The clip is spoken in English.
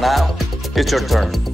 Now, it's your turn.